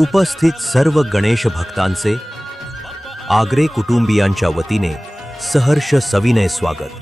उपस्थित सर्व गणेश भक्तांचे आग्रे कुटुंबियांच्या वतीने सहर्ष सविनय स्वागत.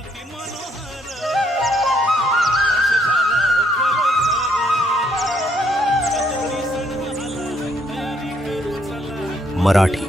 मराठी.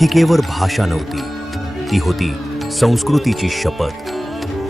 ही केवळ भाषा नव्हती ती होती संस्कृतीची शपथ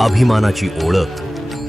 अभिमानाची ओळख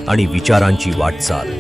आणि विचारांची वाटचाल.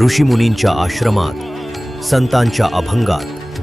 ऋषीमुनींच्या आश्रमात संतांच्या अभंगात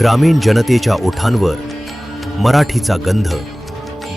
ग्रामीण जनतेच्या ओठांवर मराठीचा गंध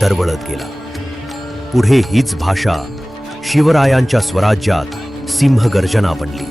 दरवळत गेला. पुढे हीच भाषा शिवरायांच्या स्वराज्यात सिंहगर्जना बनली.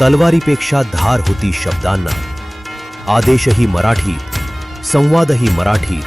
तलवारीपेक्षा धार होती शब्दांना. आदेशही मराठी संवादही मराठी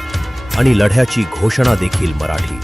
आणि लढ्याची घोषणा देखील मराठी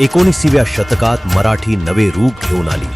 एकोणीसाव्या शतकात मराठी नवे रूप घेऊन आली.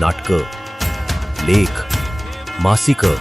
नाटकं लेख मासिकं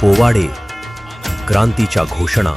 पोवाडे क्रांतीच्या घोषणा.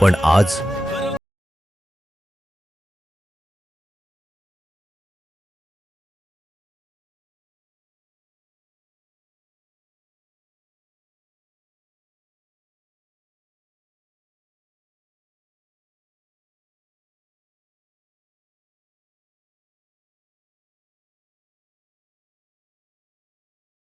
पण आज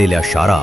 असलेल्या शाळा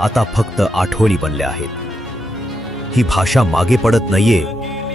आता फक्त आठवणी बनल्या आहेत. ही भाषा मागे पडत नाहीये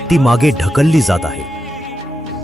ती मागे ढकलली जात आहे.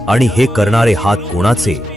आणि हे करणारे हात कोणाचे?